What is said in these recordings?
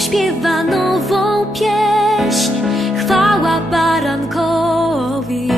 śpiewa nową pieśń, chwała barankowi.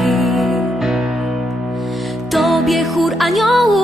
Tobie chór aniołów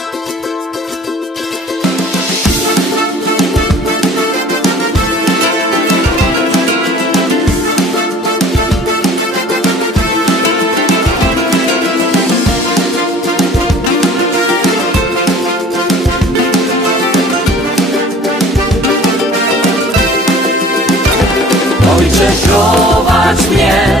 Ojcze, prowadź mnie,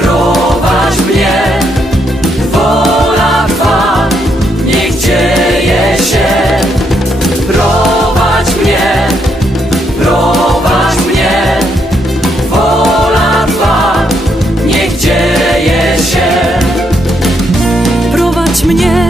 prowadź mnie, wola Twa, niech dzieje się. Prowadź mnie, prowadź mnie, wola Twa, niech dzieje się. Prowadź mnie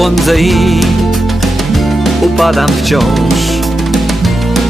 Błądzę i upadam wciąż.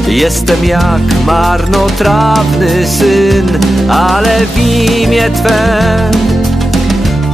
Jestem jak marnotrawny syn Ale w imię Twe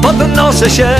Podnoszę się,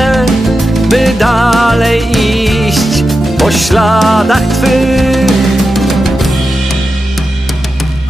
by dalej iść Po śladach Twych.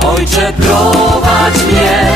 Ojcze, prowadź mnie,